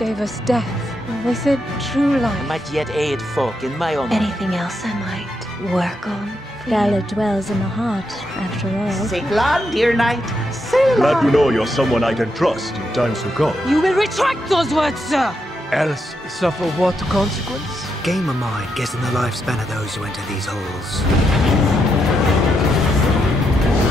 gave us death. They said true life. I might yet aid folk in my own Anything else I might work on? Valor dwells in the heart, after all. Say on, dear knight. Say Glad to know you're someone I can trust in times to come. You will retract those words, sir! Else suffer what consequence? Game of mine guessing the lifespan of those who enter these halls.